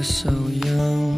was so young.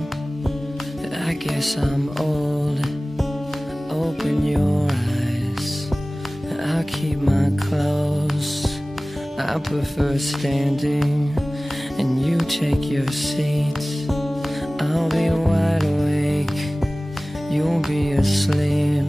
I guess I'm old. Open your eyes. I'll keep my clothes. I prefer standing, and you take your seats. I'll be wide awake. You'll be asleep,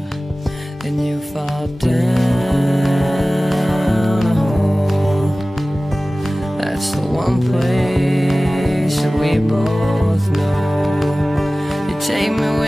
and you fall down a hole. That's the one place.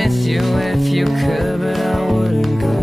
With you if you could, but I wouldn't go.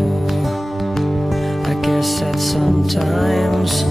I guess that sometimes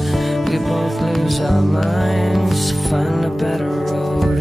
we both lose our minds, find a better road.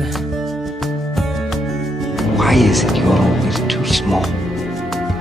Why is it you're always too small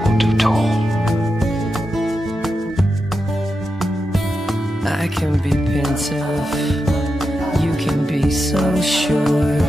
or too tall? I can be pensive, you can be so sure.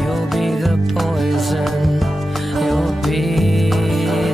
You'll be the poison, be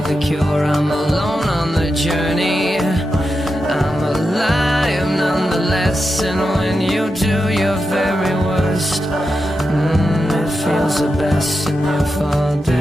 the cure. I'm alone on the journey, I'm alive nonetheless. And when you do your very worst, mm, it feels the best, and you fall down.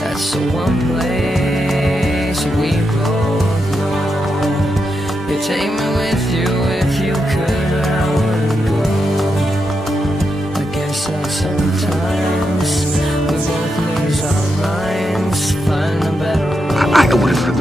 That's the one place we both know. You take me with you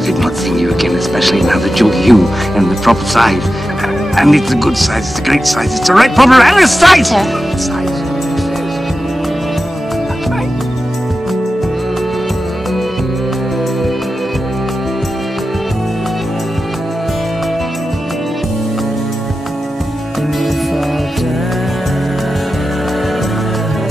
have regretted not seeing you again, especially now that you're you and the proper size. And it's a good size, it's a great size, it's the right proper size! Size.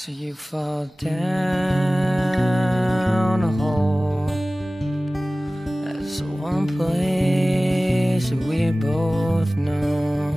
So you fall down a hole. That's the one place that we both know.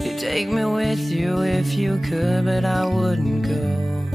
You take me with you if you could, but I wouldn't go.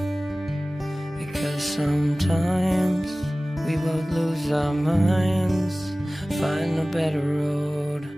Because sometimes we both lose our minds, find a better road.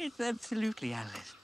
It's absolutely Alice.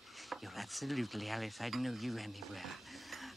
You're absolutely Alice. I'd know you anywhere.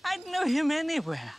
I'd know him anywhere.